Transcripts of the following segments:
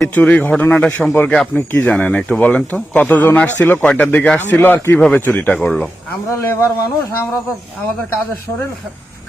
চুরি ঘটনাটা সম্পর্কে আপনি কি জানেন? একটু বলেন তো। কতজন আসছিল কয়টার দিকে আসছিল আর কীভাবে চুরিটা করল? আমরা লেবার মানুষ আমরা তো আমাদের কাজের শরীর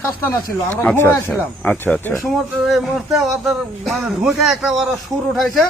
খাস্তানা ছিল আমরা আচ্ছা আচ্ছা। ঘুমাইছিলাম। আচ্ছা আচ্ছা। এই মুহূর্তে ওদের মানে ঢুকে একটা ওরা সুর উঠাইছে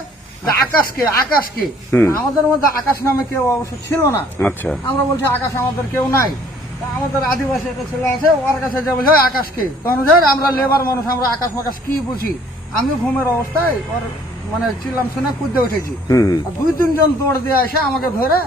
আকাশকে আকাশকে। আমাদের মধ্যে আকাশ নামে কেউ অবশ্য ছিল না। আচ্ছা। আমরা বলছি আকাশ আমাদের কেউ নাই। আমাদের আদিবাসী একটা ছেলে আছে ওর কাছে যে বলছে "ওই আকাশকে তখন আমরা লেবার মানুষ আমরা আকাশ মাকাশ কি বুঝি? আমিও ঘুমের অবস্থায় ওর মানে চিল্লাম শুনে কুদ্দে উঠেছি। আর দুই তিনজন দৌড় দিয়ে এসে আমাকে ধরে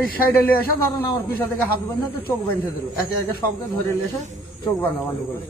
এই সাইডে নিয়ে এসে ধরেন আমার পিছা থেকে হাত বেঁধে তো চোখ বেঁধে দিল। একে একে সবকে ধরে নিয়ে এসে চোখ বাঁধা বাঁধি করে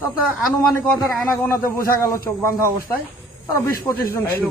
তাতে আনুমানিক ওদের আনাগোনাতে বোঝা গেল চোখ বাঁধা অবস্থায়। তারা বিশ পঁচিশ জন ছিল।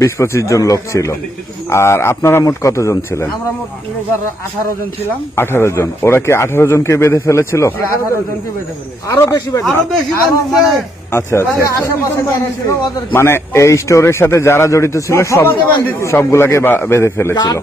বিশ পঁচিশ জন লোক ছিল। আর আপনারা মোট কতজন ছিলেন? আমরা মোট এবার আঠারো জন ছিলাম। আঠারো জন। ওরা কি আঠারো জনকে বেঁধে ফেলেছিল? আঠারো জনকে বেঁধে ফেলেছে। আরও বেশি আরও বেশি মানে আচ্ছা আচ্ছা আচ্ছা। ছিল ওদের মানে এই স্টোরের সাথে যারা জড়িত ছিল সব সবগুলাকে বেঁধে ফেলেছিল।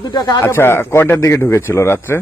আচ্ছা কয়টার দিকে ঢুকেছিল রাত্রে?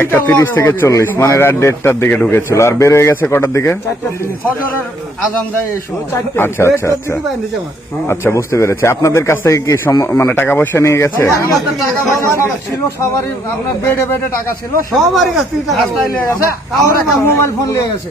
একটা তিরিশ থেকে চল্লিশ মানে রাত দেড়টার দিকে ঢুকেছিল। আর বের হয়ে গেছে কটার দিকে? আচ্ছা আচ্ছা আচ্ছা। আচ্ছা বুঝতে পেরেছি। আপনাদের কাছ থেকে কি সম- মানে টাকা পয়সা নিয়ে গেছে? সব ছিল সবারই আপনার বেডে বেডে টাকা ছিল সবারই কাছ থেকে টাকা নিয়ে গেছে। মোবাইল ফোন নিয়ে গেছে।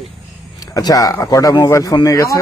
আচ্ছা কটা মোবাইল ফোন নিয়ে গেছে?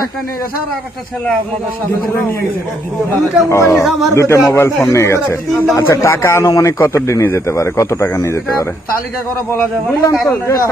দুটো মোবাইল ফোন নিয়ে গেছে। আচ্ছা টাকা আনুমানিক কত নিয়ে যেতে পারে? কত টাকা নিয়ে যেতে পারে? তালিকা করে বলা যাবে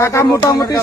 টাকা মোটামুটি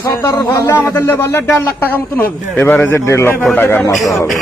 আমাদের দেড় লাখ টাকা মতন হবে। এবারে যে দেড় লক্ষ টাকার মতো হবে।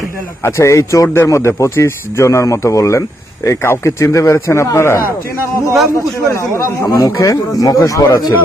আচ্ছা এই চোরদের মধ্যে পঁচিশ জনের মতো বললেন। কাউকে চিনতে পেরেছেন আপনারা? মুখে? মুখোশ পরা ছিল।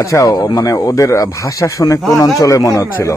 আচ্ছা ও- মানে ওদের ভাষা শুনে কোন অঞ্চলে মনে হচ্ছিল?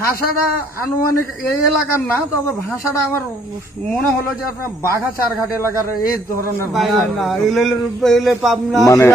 ভাষাটা আনুমানিক এই এলাকার না তবে ভাষাটা আমার মনে হলো যে আপনার বাঘা চারঘাট এলাকার এই ধরনের মানে-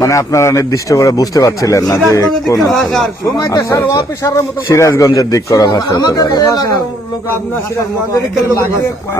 মানে আপনারা নির্দিষ্ট করে বুঝতে পারছিলেন না যে কোন আচ্ছা, স্যার আচ্ছা। অফিসারের মতো সিরাজগঞ্জের দিক করা ভাষা হতে পারে। লোক পাবনা সিরাজগঞ্জ লোক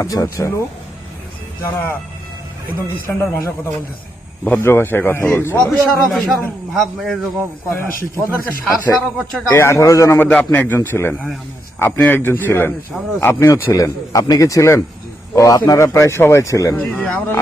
আচ্ছা আচ্ছা। যারা একদম স্ট্যান্ডার্ড ভাষা কথা বলতেছে। ভদ্র ভাষায় কথা বলছিল। অফিসার অফিসার ভাব এরকম কথা। ওদেরকে সার আচ্ছা করছে এই আঠারো জনের মধ্যে আপনি একজন ছিলেন? আপনিও একজন ছিলেন? আপনিও ছিলেন? আপনি কি ছিলেন? ও আপনারা প্রায় সবাই ছিলেন।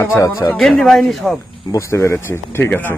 আচ্ছা আচ্ছা আচ্ছা। বাহিনী সব। বুঝতে পেরেছি। ঠিক আছে।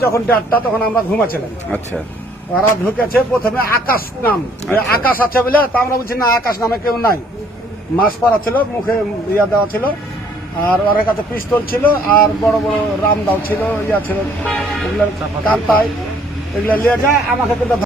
যখন দেড়টা তখন আমরা ঘুমাচ্ছিলাম। আচ্ছা। ওরা ঢুকেছে প্রথমে আকাশ নাম। আকাশ আছে বলে তা আমরা বলছি না আকাশ নামে কেউ নাই। মাছ পরা ছিল মুখে ইয়া দেওয়া ছিল। আর ওর কাছে পিস্তল ছিল আর বড় বড় রামদাও ছিল ইয়া ছিল। এগুলো কান্তায় এগুলো নিয়ে যায়। আমাকে কিন্তু